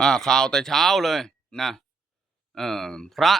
อ่าข่าวแต่เช้าเลยนะเออพระ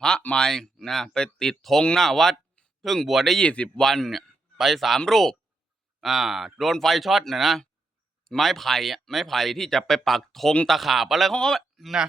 พระใหม่นะไปติดธงหน้าวัดเพิ่งบวชได้ยี่สิบวันเนี่ยไปสามรูป อ่า โดนไฟช็อตนะนะไม้ไผ่ไม้ไผ่ที่จะไปปักธงตะขาบอะไรของเขานะ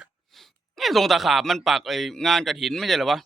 นี่ธงตะขาบมันปักไองานกระถินไม่ใช่หรอวะ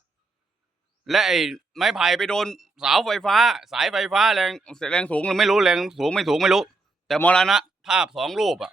และไอ้ไม้ไผ่ไปโดนเสาไฟฟ้า สายไฟฟ้าแรงแรงสูงหรือไม่รู้แรงสูงไม่สูงไม่รู้ แต่มรณะภาพสองรูปอะ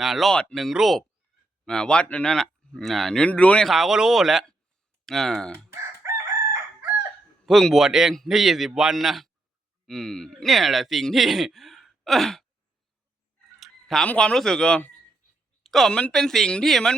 นะรอดหนึ่งรูป วัดนั่นน่ะอ่านี่ดูในข่าวก็รู้แหละอ่าเพิ่งบวชเองได้ยี่สิบวันนะอืม เนี่ยแหละสิ่งที่ถามความรู้สึกเหรอก็มันเป็นสิ่งที่มัน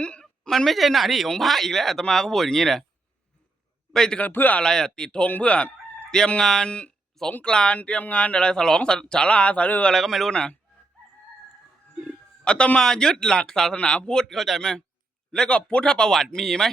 มันไม่ใช่หน้าที่ของพระอีกแล้วอาตมาก็พูดอย่างนี้เลยไปเพื่ออะไรอะ ติดธงเพื่อ เตรียมงานสงกรานเตรียมงานอะไรฉลองศาลาสาเรืออะไรก็ไม่รู้นะ อาตมายึดหลักศาสนาพุทธเข้าใจไหมแล้วก็พุทธประวัติมีไหม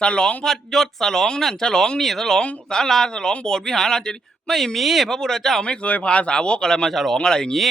ฉลองพัดยศฉลองนั่นฉลองนี่ฉลองศาลาฉลองโบสถ์วิหารลานเจดีย์ไม่มี พระพุทธเจ้าไม่เคยพาสาวกอะไรมาฉลองอะไรอย่างนี้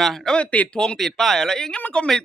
นะแล้วไม่ติดธงติดป้ายอะไรอย่างเงี้ยมันก็ไม่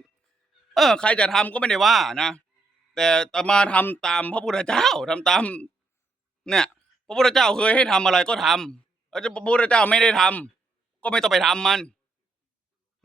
เออ ใครจะทำก็ไม่ได้ว่านะแต่อตมาทำตามพระพุทธเจ้าทำตาม เนี่ย พระพุทธเจ้าเคยให้ทำอะไรก็ทำแล้วพระพุทธเจ้าไม่ได้ทำก็ไม่ต้องไปทำมัน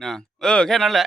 นะเออแค่นั้นแหละ